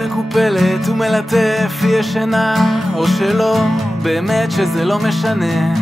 היא מקופלת ומלטף, היא ישנה, או שלא, באמת שזה לא משנה.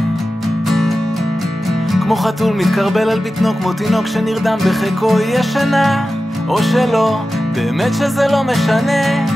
כמו חתול מתקרבל על בטנו, כמו תינוק שנרדם בחיקו, היא ישנה, או שלא, באמת שזה לא משנה.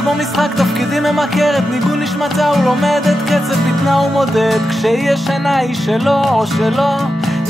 כמו משחק תפקידים ממכרת, ניגון נשמתה הוא לומד את קצב בטנה הוא מודד כשהיא ישנה היא שלו או שלו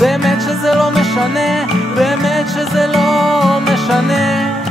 באמת שזה לא משנה, באמת שזה לא משנה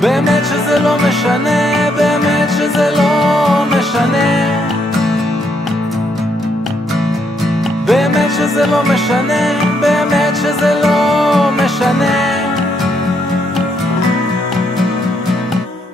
באמת שזה לא משנה, באמת שזה לא משנה. באמת שזה לא משנה, באמת שזה לא משנה.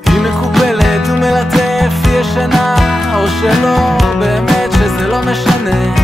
היא מקופלת ומלטף, היא ישנה או שלא, באמת שזה לא משנה.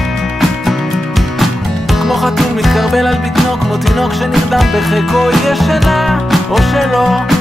כמו חתול מתקרבל על בטנו, כמו תינוק שנרדם בחיקו, היא ישנה או שלא, לא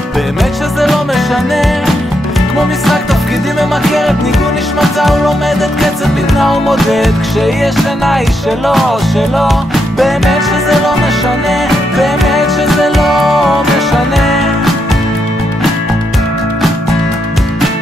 משנה. כמו משחק תפקידים ממכרת, ניגון נשמתה הוא לומד את קצב בטנה הוא מודד. כשהיא ישנה היא שלו שלא, באמת שזה לא משנה, באמת שזה לא משנה.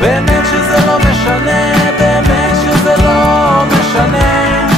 באמת שזה לא משנה, באמת שזה לא משנה.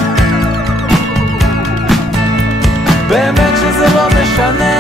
באמת שזה לא משנה,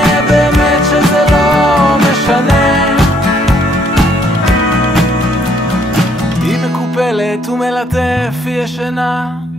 היא מקופלת ומלטף, היא ישנה